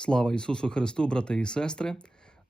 Слава Ісусу Христу, брати і сестри!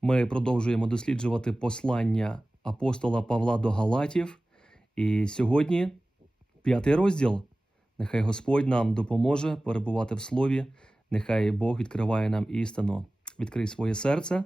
Ми продовжуємо досліджувати послання апостола Павла до Галатів. І сьогодні п'ятий розділ. Нехай Господь нам допоможе перебувати в слові, нехай Бог відкриває нам істину. Відкрий своє серце,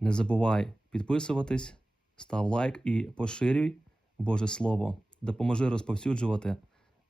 не забувай підписуватись, став лайк і поширюй Боже Слово. Допоможи розповсюджувати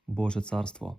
Боже Царство.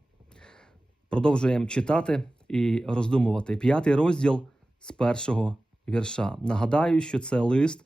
Продовжуємо читати і роздумувати. П'ятий розділ з першого вірша. Нагадаю, що це лист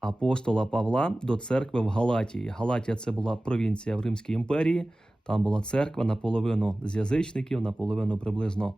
апостола Павла до церкви в Галатії. Галатія це була провінція в Римській імперії. Там була церква наполовину з язичників, наполовину приблизно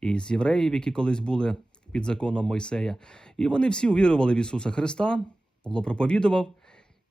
із євреїв, які колись були під законом Мойсея. І вони всі увірували в Ісуса Христа. Павло проповідував.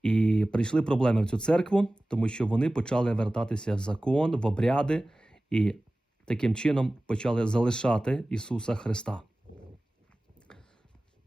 І прийшли проблеми в цю церкву, тому що вони почали вертатися в закон, в обряди, і таким чином почали залишати Ісуса Христа.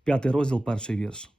П'ятий розділ, перший вірш.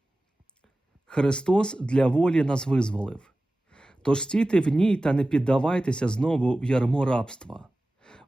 Христос для волі нас визволив. Тож стійте в ній та не піддавайтеся знову в ярмо рабства.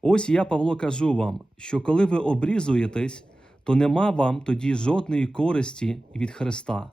Ось я, Павло, кажу вам, що коли ви обрізуєтесь, то нема вам тоді жодної користі від Христа.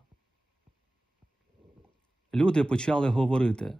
Люди почали говорити,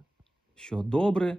що добре,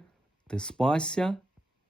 ти спасся,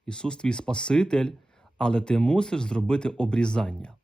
Ісус твій Спаситель, але ти мусиш зробити обрізання.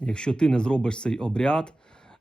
Якщо ти не зробиш цей обряд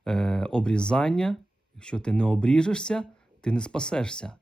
е, обрізання, якщо ти не обріжешся, ти не спасешся.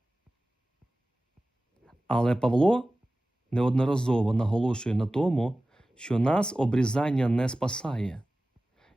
Але Павло неодноразово наголошує на тому, що нас обрізання не спасає.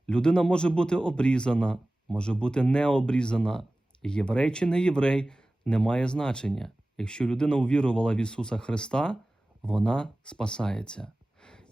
Людина може бути обрізана, може бути не обрізана. Єврей чи не єврей не має значення. Якщо людина увірувала в Ісуса Христа, вона спасається.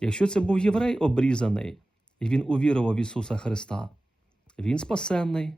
Якщо це був єврей обрізаний, і він увірував в Ісуса Христа, він спасенний.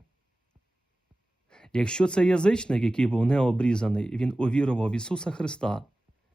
Якщо це язичник, який був не обрізаний, він увірував в Ісуса Христа,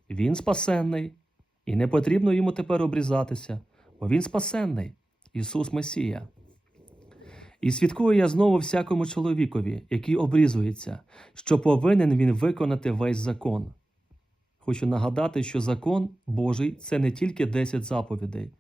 він спасенний, і не потрібно йому тепер обрізатися, бо він спасенний, Ісус Месія. І свідкую я знову всякому чоловікові, який обрізується, що повинен він виконати весь закон. Хочу нагадати, що закон Божий це не тільки 10 заповідей,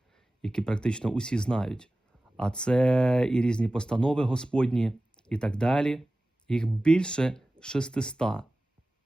які практично усі знають, а це і різні постанови Господні, і так далі. Їх більше 600.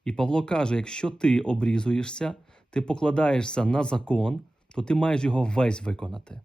І Павло каже: якщо ти обрізуєшся, ти покладаєшся на закон, то ти маєш його весь виконати,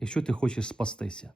якщо ти хочеш спастися.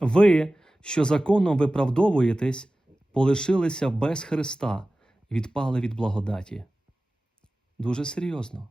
Ви, що законом виправдовуєтесь, полишилися без Христа, відпали від благодаті. Дуже серйозно.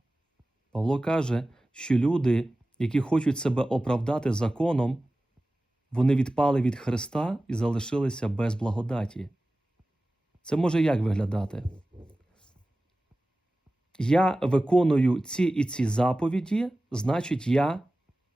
Павло каже, що люди, які хочуть себе оправдати законом, вони відпали від Христа і залишилися без благодаті. Це може як виглядати? Я виконую ці і ці заповіді, значить, я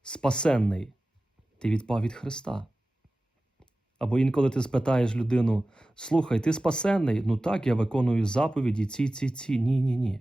спасенний. Ти відпав від Христа. Або інколи ти спитаєш людину: слухай, ти спасенний? Ну так, я виконую заповіді ці, ці, ці. Ні, ні, ні.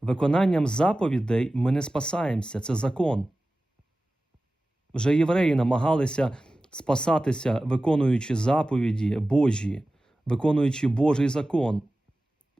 Виконанням заповідей ми не спасаємося, це закон. Вже євреї намагалися спасатися, виконуючи заповіді Божі, виконуючи Божий закон.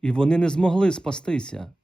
І вони не змогли спастися.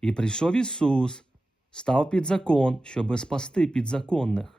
І прийшов Ісус, став під закон, щоби спасти підзаконних.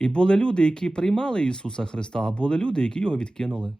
І були люди, які приймали Ісуса Христа, а були люди, які його відкинули.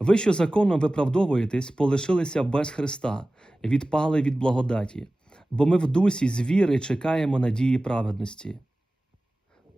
Ви, що законом виправдовуєтесь, полишилися без Христа, відпали від благодаті, бо ми в дусі з віри чекаємо надії праведності.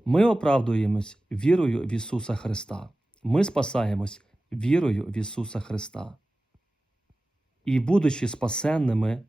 Ми оправдуємось вірою в Ісуса Христа. Ми спасаємось вірою в Ісуса Христа. І, будучи спасенними,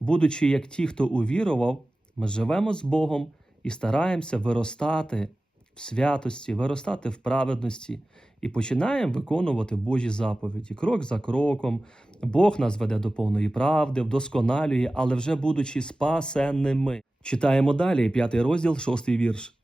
будучи як ті, хто увірував, ми живемо з Богом і стараємося виростати в святості, виростати в праведності і починаємо виконувати Божі заповіді крок за кроком. Бог нас веде до повної правди, вдосконалює, але вже будучи спасенними. Читаємо далі, п'ятий розділ, шостий вірш.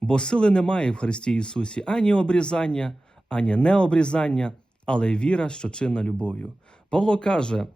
Бо сили немає в Христі Ісусі ані обрізання, ані необрізання, але віра, що чинна любов'ю. Павло каже,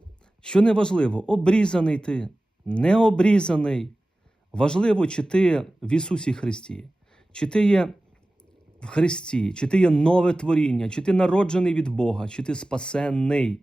що неважливо, обрізаний ти, не обрізаний. Важливо, чи ти в Ісусі Христі, чи ти є в Христі, чи ти є нове творіння, чи ти народжений від Бога, чи ти спасенний.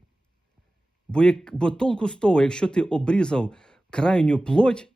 Бо як, бо толку з того, якщо ти обрізав крайню плоть,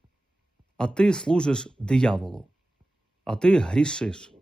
а ти служиш дияволу, а ти грішиш.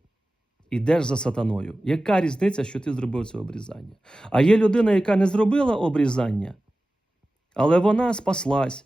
Ідеш за сатаною. Яка різниця, що ти зробив це обрізання? А є людина, яка не зробила обрізання, але вона спаслась,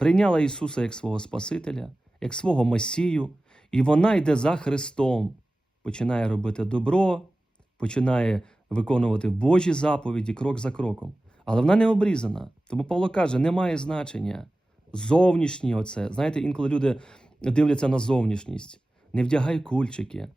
прийняла Ісуса як свого Спасителя, як свого Месію, і вона йде за Христом, починає робити добро, починає виконувати Божі заповіді крок за кроком. Але вона не обрізана. Тому Павло каже, немає значення. Зовнішнє оце. Знаєте, інколи люди дивляться на зовнішність. Не вдягай кульчики,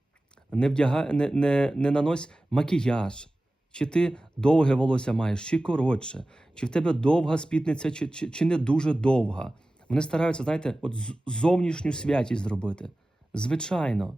не, вдягай, не, не, не нанось макіяж. Чи ти довге волосся маєш, чи коротше, чи в тебе довга спідниця, чи, чи, чи не дуже довга. Вони стараються, знаєте, от зовнішню святість зробити. Звичайно,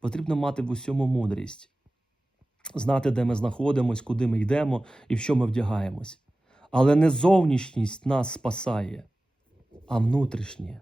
потрібно мати в усьому мудрість, знати, де ми знаходимось, куди ми йдемо і в що ми вдягаємось. Але не зовнішність нас спасає, а внутрішнє.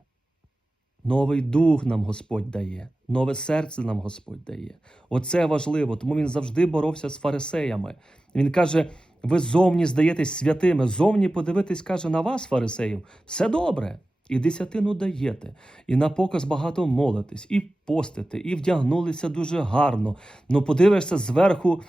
Новий дух нам Господь дає, нове серце нам Господь дає. Оце важливо, тому він завжди боровся з фарисеями. Він каже: ви зовні здаєтесь святими, зовні подивитись, каже, на вас, фарисеїв, все добре. І десятину даєте, і на показ багато молитесь, і постите, і вдягнулися дуже гарно. Ну, подивишся зверху,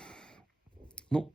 ну,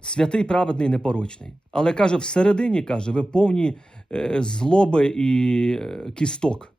святий, праведний, непорочний. Але каже, всередині каже, ви повні е, злоби і е, кісток.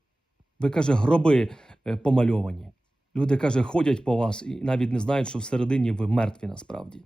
Ви каже, гроби е, помальовані. Люди каже, ходять по вас і навіть не знають, що всередині ви мертві насправді.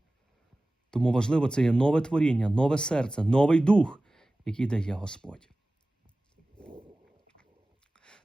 Тому важливо, це є нове творіння, нове серце, новий дух, який дає Господь.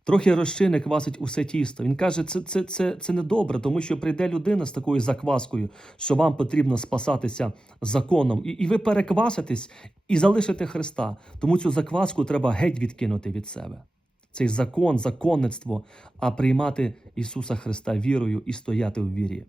Трохи розчини квасить усе тісто. Він каже, це, це, це, це не добре, тому що прийде людина з такою закваскою, що вам потрібно спасатися законом, і, і ви перекваситесь і залишите Христа. Тому цю закваску треба геть відкинути від себе. Цей закон, законництво, а приймати Ісуса Христа вірою і стояти в вірі.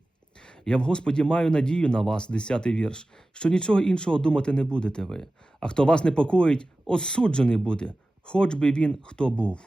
Я в Господі маю надію на вас, 10 вірш, що нічого іншого думати не будете ви. А хто вас непокоїть, осуджений буде, хоч би він хто був.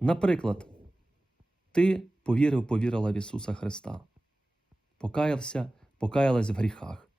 Наприклад, ти повірив, повірила в Ісуса Христа, покаявся, покаялась в гріхах.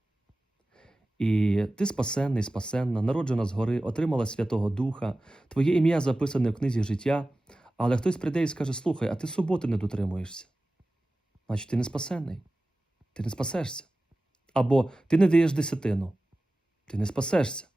І ти спасенний, спасенна, народжена згори, отримала Святого Духа, твоє ім'я записане в книзі життя, але хтось прийде і скаже: слухай, а ти суботи не дотримуєшся. Значить, ти не спасенний, ти не спасешся. Або ти не даєш десятину, ти не спасешся.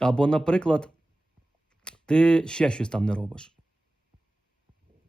Або, наприклад, ти ще щось там не робиш.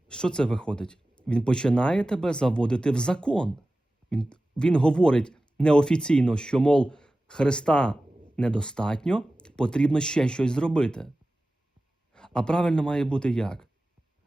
Що це виходить? Він починає тебе заводити в закон. Він, він говорить неофіційно, що, мов, Христа недостатньо, потрібно ще щось зробити. А правильно має бути як?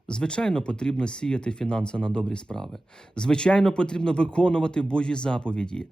Звичайно, потрібно сіяти фінанси на добрі справи. Звичайно, потрібно виконувати Божі заповіді.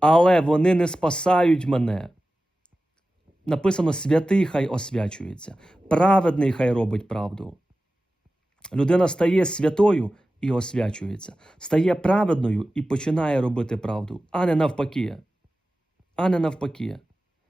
Але вони не спасають мене. Написано: святий хай освячується, праведний хай робить правду. Людина стає святою і освячується, стає праведною і починає робити правду, а не навпаки. А не навпаки.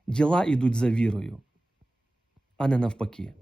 Діла йдуть за вірою, а не навпаки.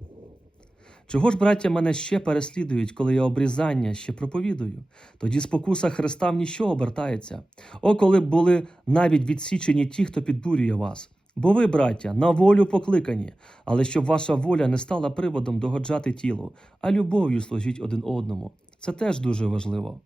Чого ж, браття, мене ще переслідують, коли я обрізання ще проповідую? Тоді спокуса Христа в ніщо обертається. О, коли б були навіть відсічені ті, хто підбурює вас. Бо ви, браття, на волю покликані, але щоб ваша воля не стала приводом догоджати тілу, а любов'ю служіть один одному. Це теж дуже важливо.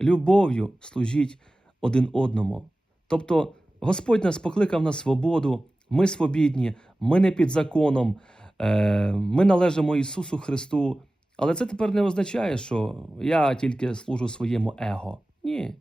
Любов'ю служіть один одному. Тобто Господь нас покликав на свободу, ми свобідні, ми не під законом, е, ми належимо Ісусу Христу. Але це тепер не означає, що я тільки служу своєму его. Ні.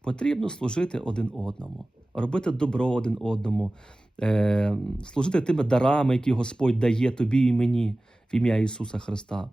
Потрібно служити один одному, робити добро один одному, е, служити тими дарами, які Господь дає тобі і мені в ім'я Ісуса Христа,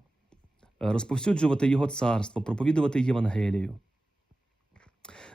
е, розповсюджувати Його царство, проповідувати Євангелію.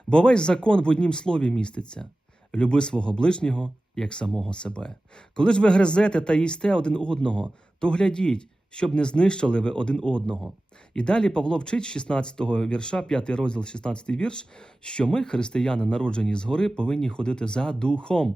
Бо весь закон в однім слові міститься люби свого ближнього як самого себе. Коли ж ви гризете та їсте один одного, то глядіть, щоб не знищили ви один одного. І далі Павло вчить з 16-го вірша, 5 розділ, 16 вірш, що ми, християни, народжені згори, повинні ходити за духом.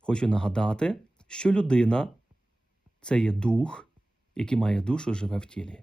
Хочу нагадати, що людина це є дух, який має душу, живе в тілі.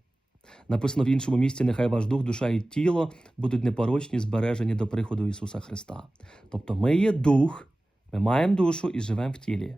Написано в іншому місці: нехай ваш дух, душа і тіло будуть непорочні, збережені до приходу Ісуса Христа. Тобто ми є дух, ми маємо душу і живемо в тілі.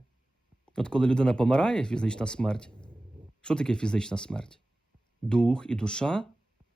От коли людина помирає, фізична смерть, що таке фізична смерть? дух і душа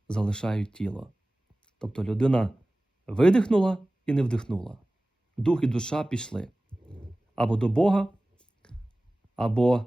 залишають тіло. Тобто людина видихнула і не вдихнула. Дух і душа пішли або до Бога, або,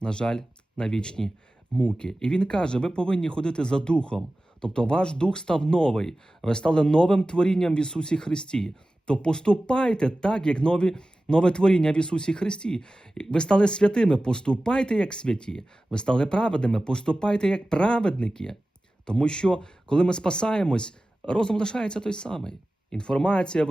на жаль, на вічні муки. І він каже: ви повинні ходити за духом. Тобто ваш дух став новий, ви стали новим творінням в Ісусі Христі. То поступайте так, як нові, нове творіння в Ісусі Христі. Ви стали святими, поступайте як святі. Ви стали праведними, поступайте як праведники. Тому що, коли ми спасаємось, розум лишається той самий. Інформація в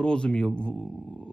розумі, в,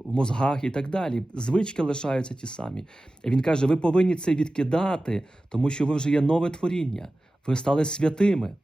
мозгах і так далі. Звички лишаються ті самі. І він каже: ви повинні це відкидати, тому що ви вже є нове творіння. Ви стали святими,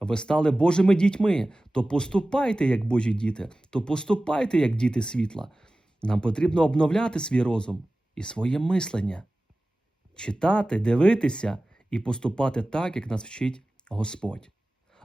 ви стали Божими дітьми. То поступайте як Божі діти, то поступайте як діти світла. Нам потрібно обновляти свій розум і своє мислення, читати, дивитися і поступати так, як нас вчить Господь.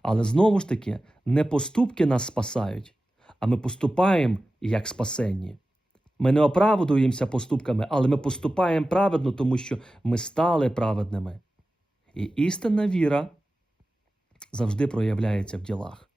Але знову ж таки, не поступки нас спасають, а ми поступаємо як спасенні. Ми не оправдуємося поступками, але ми поступаємо праведно, тому що ми стали праведними. І істинна віра завжди проявляється в ділах.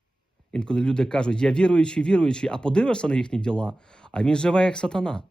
Інколи люди кажуть, я віруючий, віруючий, а подивишся на їхні діла, а він живе як сатана.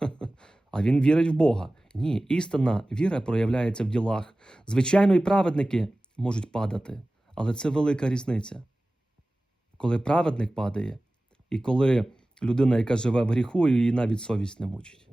А він вірить в Бога. Ні, істинна віра проявляється в ділах. Звичайно, і праведники можуть падати, але це велика різниця. Коли праведник падає, і коли людина, яка живе в гріху, її навіть совість не мучить.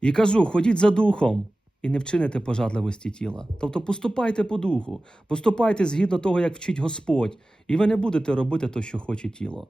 І кажу: ходіть за духом і не вчините пожадливості тіла. Тобто поступайте по духу, поступайте згідно того, як вчить Господь, і ви не будете робити те, що хоче тіло.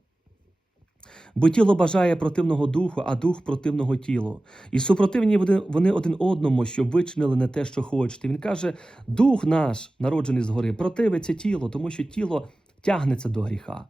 Бо тіло бажає противного духу, а дух противного тілу. І супротивні вони- один одному, щоб вичинили не те, що хочете. Він каже: дух наш, народжений згори, противиться тілу, тому що тіло тягнеться до гріха.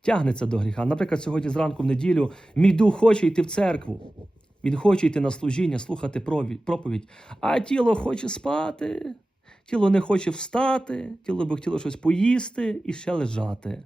Тягнеться до гріха. Наприклад, сьогодні зранку в неділю мій дух хоче йти в церкву. Він хоче йти на служіння, слухати проповідь, а тіло хоче спати. Тіло не хоче встати, тіло би хотіло щось поїсти і ще лежати.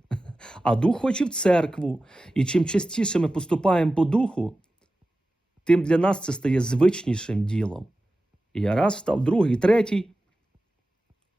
А дух хоче в церкву. І чим частіше ми поступаємо по духу, тим для нас це стає звичнішим ділом. І я раз встав, другий, третій,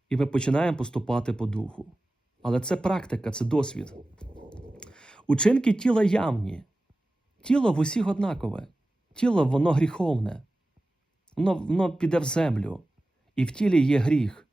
і ми починаємо поступати по духу. Але це практика, це досвід. Учинки тіла явні. Тіло в усіх однакове. Тіло воно гріховне. Воно, воно піде в землю. І в тілі є гріх.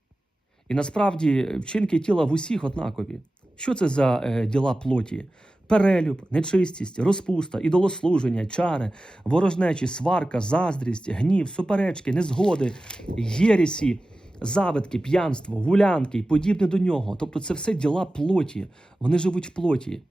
І насправді вчинки тіла в усіх однакові. Що це за е, діла плоті? Перелюб, нечистість, розпуста, ідолослуження, чари, ворожнечі, сварка, заздрість, гнів, суперечки, незгоди, єрісі, завидки, п'янство, гулянки і подібне до нього. Тобто це все діла плоті. Вони живуть в плоті.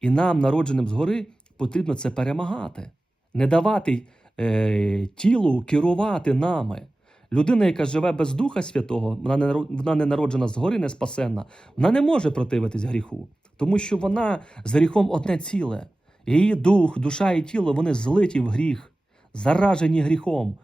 І нам, народженим згори, потрібно це перемагати, не давати е, тілу керувати нами. Людина, яка живе без Духа Святого, вона не, вона не народжена згори, не спасенна, вона не може противитись гріху, тому що вона з гріхом одне ціле. Її дух, душа і тіло вони злиті в гріх, заражені гріхом.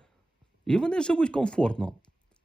І вони живуть комфортно.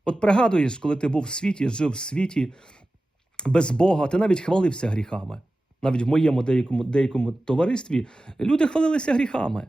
От пригадуєш, коли ти був в світі, жив в світі без Бога, ти навіть хвалився гріхами. Навіть в моєму деякому, деякому товаристві люди хвалилися гріхами.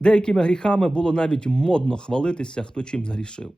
Деякими гріхами було навіть модно хвалитися, хто чим згрішив.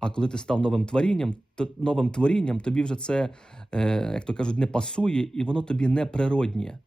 А коли ти став новим творінням, то новим творінням тобі вже це, е, як то кажуть, не пасує, і воно тобі не природнє.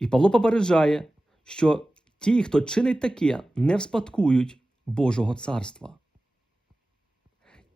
І Павло попереджає, що ті, хто чинить таке, не вспадкують Божого царства.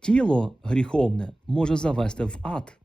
Тіло гріховне може завести в ад,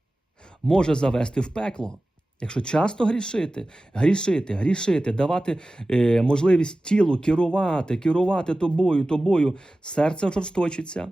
може завести в пекло. Якщо часто грішити, грішити, грішити, давати е, можливість тілу керувати, керувати тобою, тобою, серце ожорсточиться,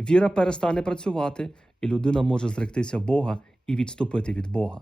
віра перестане працювати, і людина може зректися Бога і відступити від Бога.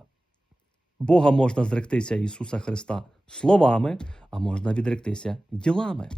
Бога можна зректися Ісуса Христа словами, а можна відректися ділами.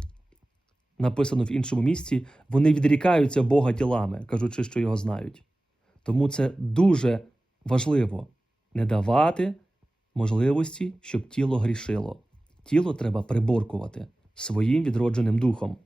Написано в іншому місці, вони відрікаються Бога ділами, кажучи, що його знають. Тому це дуже важливо не давати можливості, щоб тіло грішило. Тіло треба приборкувати своїм відродженим духом.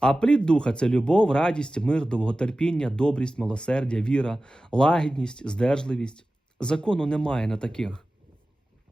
А плід духа це любов, радість, мир, довготерпіння, добрість, милосердя, віра, лагідність, здержливість. Закону немає на таких.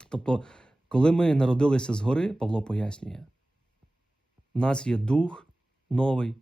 Тобто, коли ми народилися згори, Павло пояснює, в нас є дух новий,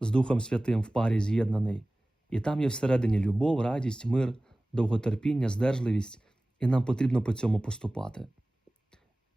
з Духом Святим в парі з'єднаний. І там є всередині любов, радість, мир, довготерпіння, здержливість, і нам потрібно по цьому поступати.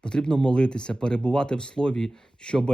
Потрібно молитися, перебувати в слові, щоб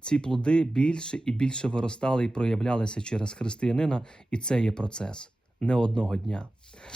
ці плоди більше і більше виростали і проявлялися через християнина, і це є процес не одного дня.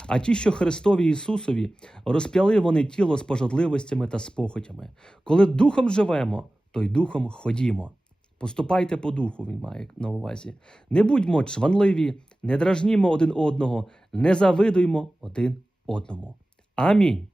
А ті, що Христові Ісусові, розп'яли вони тіло з пожадливостями та спохотями. Коли духом живемо, то й духом ходімо. Поступайте по духу, він має на увазі. Не будьмо чванливі, не дражнімо один одного, не завидуймо один одному. Амінь.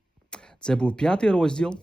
Це був п'ятий розділ.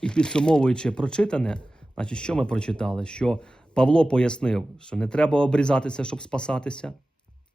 І підсумовуючи прочитане, значить, що ми прочитали? Що Павло пояснив, що не треба обрізатися, щоб спасатися.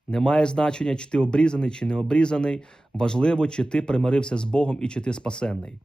Немає значення, чи ти обрізаний, чи не обрізаний. Важливо, чи ти примирився з Богом і чи ти спасенний.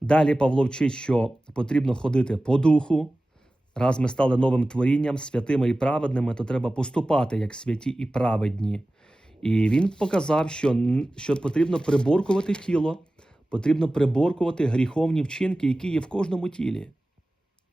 Далі Павло вчить, що потрібно ходити по духу. Раз ми стали новим творінням, святими і праведними, то треба поступати як святі і праведні. І він показав, що, що потрібно приборкувати тіло, потрібно приборкувати гріховні вчинки, які є в кожному тілі.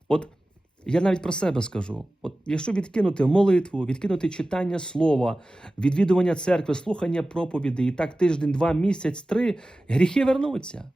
От я навіть про себе скажу: от якщо відкинути молитву, відкинути читання слова, відвідування церкви, слухання проповідей, і так тиждень, два, місяць, три, гріхи вернуться.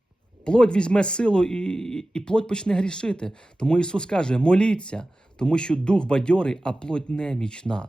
Плоть візьме силу і, і, плоть почне грішити. Тому Ісус каже: моліться, тому що дух бадьорий, а плоть немічна.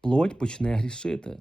Плоть почне грішити.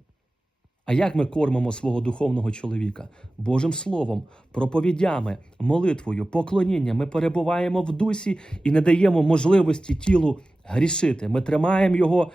А як ми кормимо свого духовного чоловіка? Божим Словом, проповідями, молитвою, поклонінням. Ми перебуваємо в дусі і не даємо можливості тілу грішити. Ми тримаємо його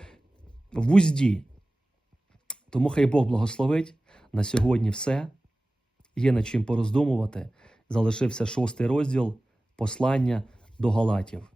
в узді. Тому хай Бог благословить. На сьогодні все. Є над чим пороздумувати. Залишився шостий розділ послання до Галатів.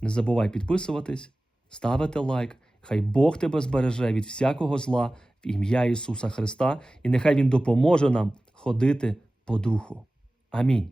Не забувай підписуватись, ставити лайк. Хай Бог тебе збереже від всякого зла в ім'я Ісуса Христа, і нехай Він допоможе нам ходити по духу. Амінь.